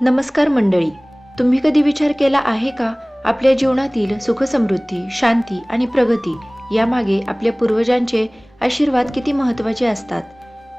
नमस्कार मंडळी. तुम्ही कधी विचार केला आहे का? आपल्या जीवनातील सुखसमृद्धी शांती आणि प्रगती यामागे आपल्या पूर्वजांचे आशीर्वाद किती महत्त्वाचे असतात?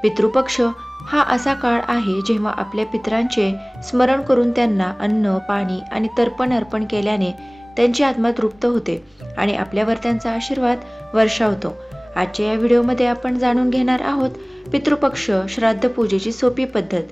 पितृपक्ष हा असा काळ आहे जेव्हा आपल्या पितरांचे स्मरण करून त्यांना अन्न पाणी आणि तर्पण अर्पण केल्याने त्यांची आत्मा तृप्त होते आणि आपल्यावर त्यांचा आशीर्वाद वर्षावतो. आजच्या या व्हिडिओमध्ये आपण जाणून घेणार आहोत पितृपक्ष श्राद्ध पूजेची सोपी पद्धत.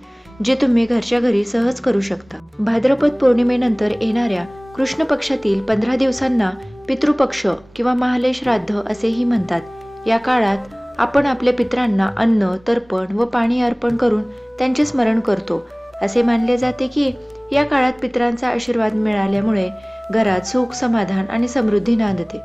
जे तुम्ही घरच्या घरी सहज करू शकता. भाद्रपद पौर्णिमेनंतर येणाऱ्या कृष्ण पक्षातील पंधरा दिवसांना पितृपक्ष किंवा महालय श्राद्ध असेही म्हणतात. या काळात आपण आपल्या पितरांना अन्न तर्पण व पाणी अर्पण करून त्यांचे स्मरण करतो. असे मानले जाते की या काळात पितरांचा आशीर्वाद मिळाल्यामुळे घरात सुख समाधान आणि समृद्धी नांदते.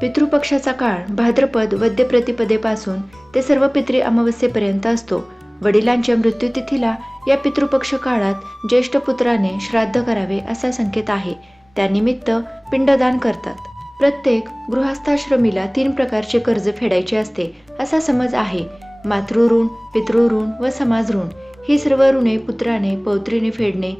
पितृपक्षाचा काळ भाद्रपद वद्य प्रतिपदेपासून ते सर्व पितृ अमावस्येपर्यंत असतो. वडिलांच्या मृत्यूतिथीला या पितृपक्ष काळात ज्येष्ठ पुत्राने श्राद्ध करावे असा संकेत आहे. त्यानिमित्त पिंडदान करतात. प्रत्येक गृहस्थाश्रमीला तीन प्रकारचे कर्ज फेडायचे असते असा समज आहे. मातृऋण पितृऋण व समाजऋण ही सर्व ऋणे पुत्राने पौत्रीने फेडणे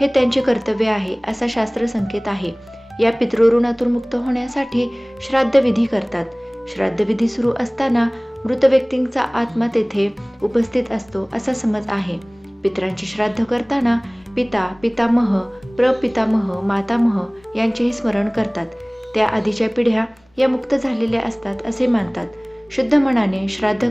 हे त्यांचे कर्तव्य आहे असा शास्त्र संकेत आहे. या पितृऋणातून मुक्त होण्यासाठी श्राद्धविधी करतात. श्राद्धविधी सुरू असताना मृत व्यक्तींचा आत्मा तेथे उपस्थित असतो असा समज आहे. पितरांचे श्राद्ध करताना पिता पितामह प्रपितामह मातामह यांचेही स्मरण करतात. त्या आधीच्या पिढ्या या मुक्त झालेल्या असतात असे मानतात. शुद्ध मनाने श्राद्ध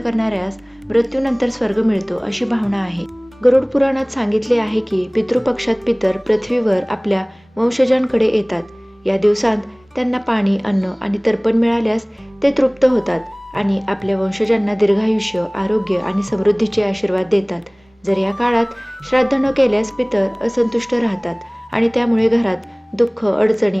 करणाऱ्यास मृत्यूनंतर स्वर्ग मिळतो अशी भावना आहे. गरुड पुराणात सांगितले आहे की पितृपक्षात पितर पृथ्वीवर आपल्या वंशजांकडे येतात. या दिवसांत त्यांना पाणी अन्न आणि तर्पण मिळाल्यास ते तृप्त होतात आणि आपल्या वंशजांना दीर्घायुष्य आरोग्य आणि समृद्धीचे आशीर्वाद देतात. जर या काळात श्राद्ध न केल्यास पितर असंतुष्ट राहतात आणि त्यामुळे घरात दुःख अडचणी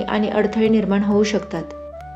आणि अडथळे निर्माण होऊ शकतात.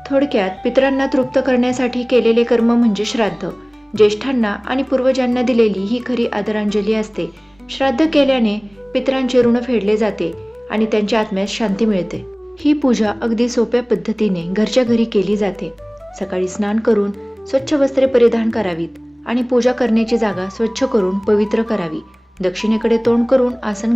थोडक्यात पितरांना तृप्त करण्यासाठी केलेले कर्म म्हणजे श्राद्ध. ज्येष्ठांना आणि पूर्वजांना दिलेली ही खरी आदरांजली असते. श्राद्ध केल्याने पितरांचे ऋण फेडले जाते आणि त्यांच्या आत्म्यास शांती मिळते. ही पूजा अगदी सोप्या पद्धतीने घरच्या घरी केली जाते. सकाळी स्नान करून स्वच्छ वस्त्रे परिधान करावीत. आणि पूजा करण्याची जागा स्वच्छ करून पवित्र करावी. दक्षिणेकडे तोंड करून आसन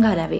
घालावे.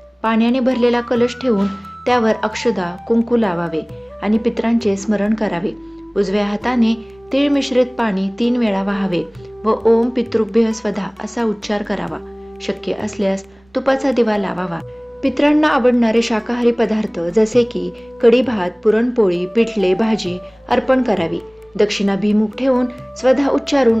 पाण्याने भरलेला कलश ठेवून त्यावर अक्षदा कुंकू लावावे आणि पितरांचे स्मरण करावे. उजव्या हाताने तीळ मिश्रित पाणी तीन वेळा वाहावे व ओम पितृभ्य स्वधा असा उच्चार करावा. शक्य असल्यास तुपाचा दिवा लावावा. पितरांना आवडणारे शाकाहारी पदार्थ जसे की कढी भात पुरणपोळी पिठले भाजी अर्पण करावी. दक्षिणाभिमुख ठेवून स्वधा उच्चारून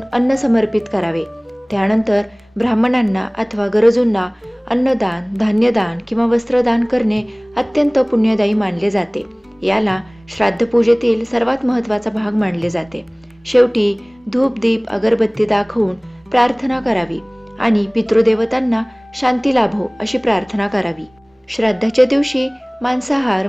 अन्न समर्पित करावे. त्यानंतर ब्राह्मणांना अथवा गरजूंना अन्नदान धान्यदान किंवा वस्त्रदान करणे अत्यंत पुण्यदायी मानले जाते. याला श्राद्धपूजेतील सर्वात महत्त्वाचा भाग मानले जाते. शेवटी धूप दीप अगरबत्ती दाखवून प्रार्थना करावी आणि पितृदेवतांना शांती लाभो अशी प्रार्थना करावी. श्राद्धाच्या दिवशी मांसाहार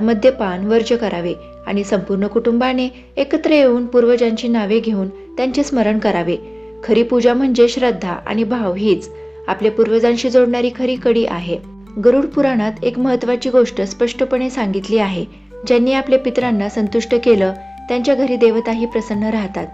मद्यपान वर्ज करावे. आणि संपूर्ण कुटुंबाने एकत्र येऊन पूर्वजांची नावे घेऊन त्यांचे स्मरण करावे. खरी पूजा म्हणजे श्रद्धा आणि भाव हीच. आपल्या पूर्वजांशी जोडणारी खरी कडी आहे. गरुड पुराणात एक महत्वाची गोष्ट स्पष्टपणे सांगितली आहे. ज्यांनी आपल्या पितरांना संतुष्ट केलं त्यांच्या घरी देवताही प्रसन्न राहतात.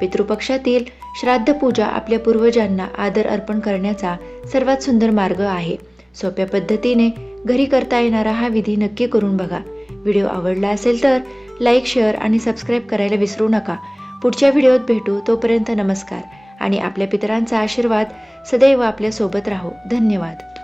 पितृपक्षातील श्राद्ध पूजा आपल्या पूर्वजांना आदर अर्पण करण्याचा सर्वात सुंदर मार्ग आहे. सोप्या पद्धतीने घरी करता येणारा हा विधी नक्की करून बघा. व्हिडिओ आवडला असेल तर लाईक शेअर आणि सबस्क्राईब करायला विसरू नका. पुढच्या व्हिडिओत भेटू. तोपर्यंत नमस्कार आणि आपल्या पितरांचा आशीर्वाद सदैव आपल्यासोबत राहो. धन्यवाद.